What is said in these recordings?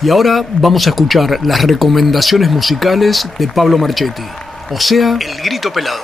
Y ahora vamos a escuchar las recomendaciones musicales de Pablo Marchetti, o sea, El Grito Pelado.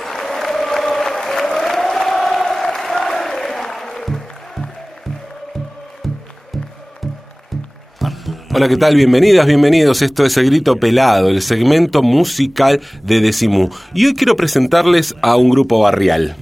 Hola, ¿qué tal? Bienvenidas, bienvenidos. Esto es El Grito Pelado, el segmento musical de Decimú. Y hoy quiero presentarles a un grupo barrial.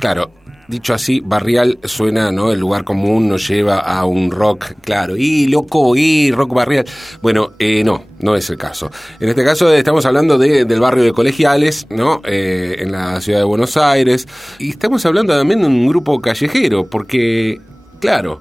Claro, dicho así, barrial suena, ¿no? El lugar común nos lleva a un rock, claro, y loco, y rock barrial. Bueno, eh, no, no es el caso. En este caso estamos hablando de, del barrio de Colegiales, ¿no? Eh, en la ciudad de Buenos Aires. Y estamos hablando también de un grupo callejero, porque, claro,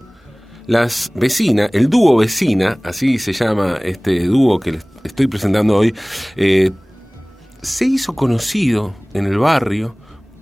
las vecinas, el dúo vecina, así se llama este dúo que les estoy presentando hoy, eh, se hizo conocido en el barrio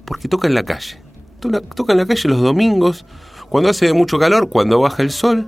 porque toca en la calle toca en la calle los domingos, cuando hace mucho calor, cuando baja el sol,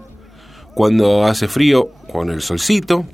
cuando hace frío, con el solcito,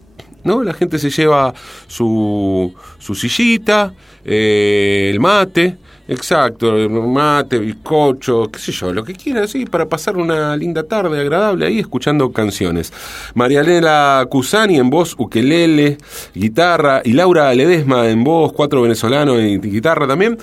¿no? La gente se lleva su, su sillita, eh, el mate, exacto, el mate, bizcocho, qué sé yo, lo que quiera, así, para pasar una linda tarde agradable ahí escuchando canciones. Marianela Cusani en voz, ukelele, guitarra, y Laura Ledesma en voz, cuatro venezolanos en guitarra también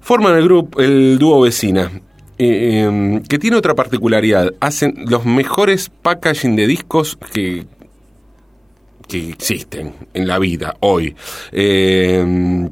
forman el grupo, el dúo Vecina, eh, em, que tiene otra particularidad. Hacen los mejores packaging de discos que, que existen en la vida hoy. Em,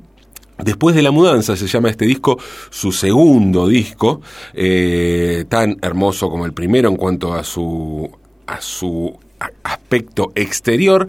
después de la mudanza se llama este disco su segundo disco, eh, tan hermoso como el primero en cuanto a su, a su aspecto exterior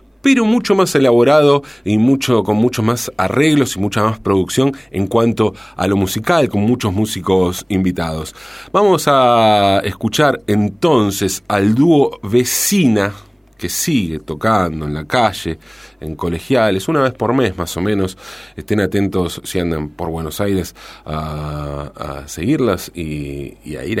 pero mucho más elaborado y mucho, con muchos más arreglos y mucha más producción en cuanto a lo musical, con muchos músicos invitados. Vamos a escuchar entonces al dúo Vecina que sigue tocando en la calle, en colegiales, una vez por mes más o menos. Estén atentos si andan por Buenos Aires a, seguirlas y, a ir a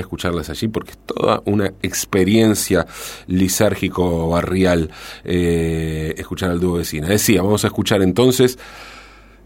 escucharlas allí porque es toda una experiencia lisérgico-barrial eh, escuchar al dúo vecina. Decía, vamos a escuchar entonces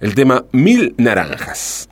el tema Mil Naranjas.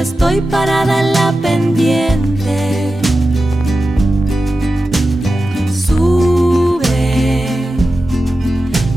Estoy parada en la pendiente. Sube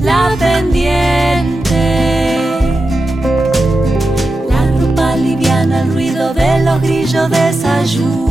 la pendiente. La ropa liviana, el ruido de los grillos desayuno.